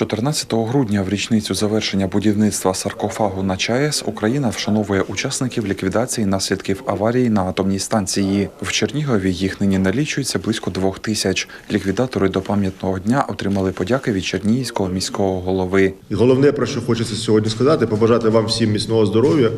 14 грудня в річницю завершення будівництва саркофагу на ЧАЕС Україна вшановує учасників ліквідації наслідків аварії на атомній станції. В Чернігові їх нині налічується близько двох тисяч. Ліквідатори до пам'ятного дня отримали подяки від Чернігівського міського голови. Головне, про що хочеться сьогодні сказати, побажати вам всім міцного здоров'я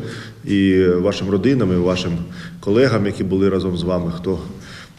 і вашим родинам, і вашим колегам, які були разом з вами, хто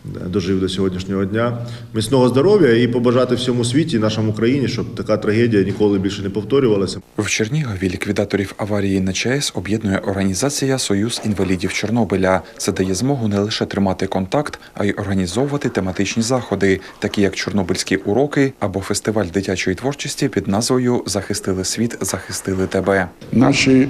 дожив до сьогоднішнього дня. Міцного здоров'я і побажати всьому світі, нашому Україні, щоб така трагедія ніколи більше не повторювалася. В Чернігові ліквідаторів аварії на ЧАЕС об'єднує організація Союз інвалідів Чорнобиля. Це дає змогу не лише тримати контакт, а й організовувати тематичні заходи, такі як Чорнобильські уроки або фестиваль дитячої творчості під назвою Захистили світ, захистили тебе. Наші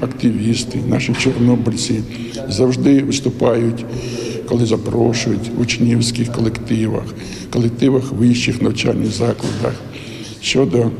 активісти, наші чорнобильці завжди виступають, коли запрошують в учнівських колективах, колективах вищих навчальних закладах щодо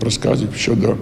розказів щодо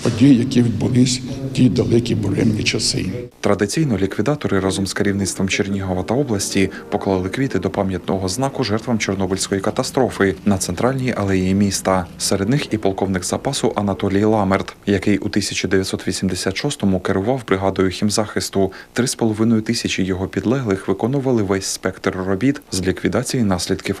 подій, які відбулись в ті далекі буремні часи. Традиційно ліквідатори разом з керівництвом Чернігова та області поклали квіти до пам'ятного знаку жертвам Чорнобильської катастрофи на центральній алеї міста. Серед них і полковник запасу Анатолій Ламерт, який у 1986-му керував бригадою хімзахисту. Три з половиною тисячі його підлеглих виконували весь спектр робіт з ліквідації наслідків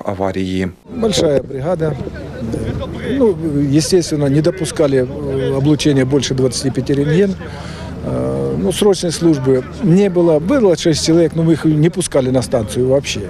аварії. Большая бригада. Ну, естественно, не допускали э, облучения больше 25 рентген. Э, Ну, срочной службы не было. Было 6 человек, но мы их не пускали на станцию вообще.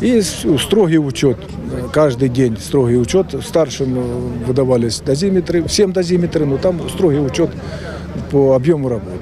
И с- строгий учет. э, Каждый день строгий учет. Старшим э, выдавались дозиметры, всем дозиметры, но там строгий учет по объему работ.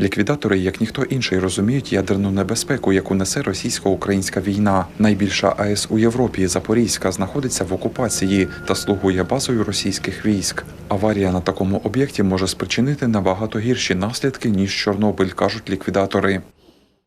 Ліквідатори, як ніхто інший, розуміють ядерну небезпеку, яку несе російсько-українська війна. Найбільша АЕС у Європі Запорізька знаходиться в окупації та слугує базою російських військ. Аварія на такому об'єкті може спричинити набагато гірші наслідки ніж Чорнобиль, кажуть ліквідатори.